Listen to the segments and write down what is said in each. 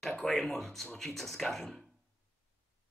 Такое может случиться, скажем.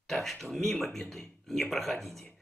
Так что мимо беды не проходите,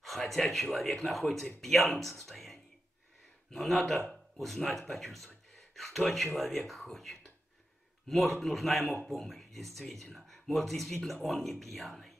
хотя человек находится в пьяном состоянии. Но надо узнать, почувствовать, что человек хочет. Может, нужна ему помощь, действительно. Может, действительно он не пьяный.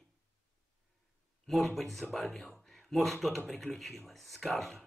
Может быть, заболел. Может, что-то приключилось с каждым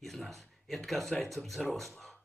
из нас. Это касается взрослых.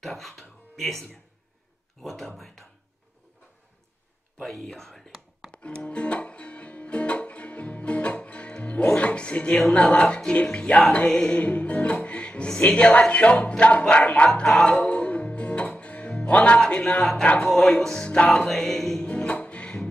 Так что песня вот об этом. Поехали. Мужик сидел на лавке пьяный, Сидел о чем-то бормотал. Он от вина такой усталый,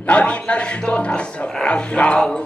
Но видно что-то соображал.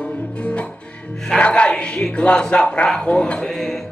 Шагающие глаза прохожих,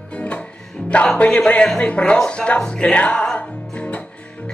Толпы небрежный просто взгляд,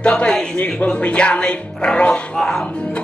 кто-то из них был пьяный в прошлом,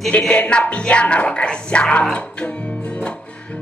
Теперь на пьяного косят.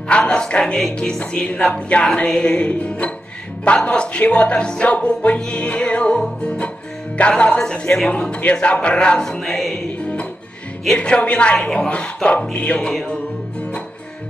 А на скамейке сильно пьяный, Поднос чего-то все бубнил. Казался совсем он безобразный, И в чем вина его, что пил.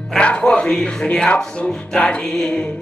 Прохожие шли, обсуждали,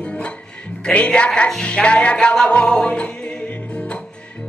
Кривя качая головой,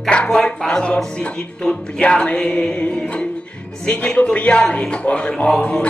какой позор сидит тут пьяный, Сидит тут пьяный, боже мой.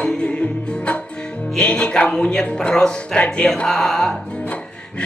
И никому нет просто дела,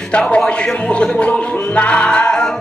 Что очень музыку нужна,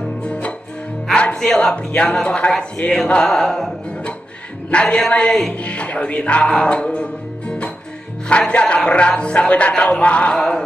А тело пьяного хотела, Наверное, еще вина. Хотя добраться бы до дома,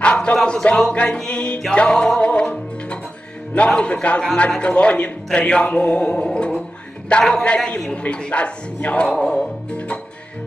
Автобус долго не идет, но музыка знать клонит дрему, Того гляди, мужик заснет.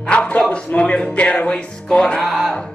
Автобус номер первый скоро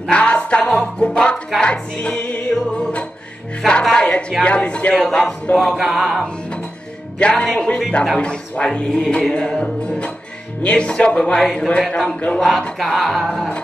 На остановку подкатил, Шатая пьяный сел за стогом, Пьяный мужик домой свалил. Не все бывает в этом гладко,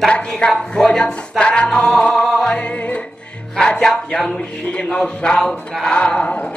Таких обходят стороной, Хотя пьянущие, но жалко,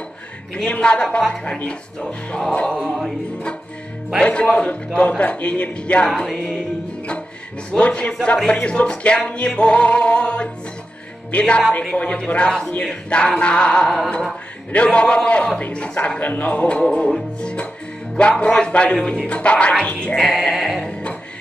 К ним надо подходить с душой. Быть может, кто-то и не пьяный, Случится приступ с кем-нибудь, Беда приходит в раз нежданно, Любого может и согнуть. К вам просьба, люди, помогите,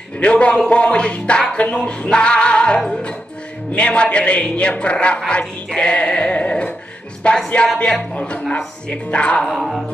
Любому помощь так нужна, Мимо беды не проходите, Спаси от бед можно всегда.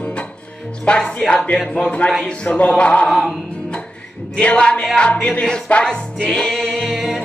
Спасти от бед можно и словом, Делами от беды спасти,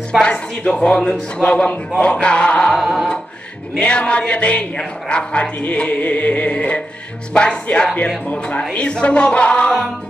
Спасти духовным словом Бога. Мимо беды не проходи, Спасти от бед можно и словом,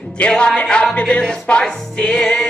Делами от беды спасти,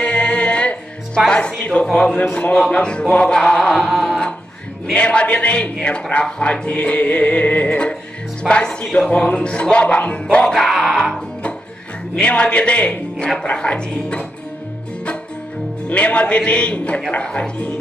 Спаси духовным можно Бога. Мимо беды не проходи, Спаси духовным словом Бога. Мимо беды не проходи, Мимо беды не проходи,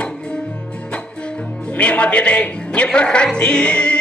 Мимо беды не проходи.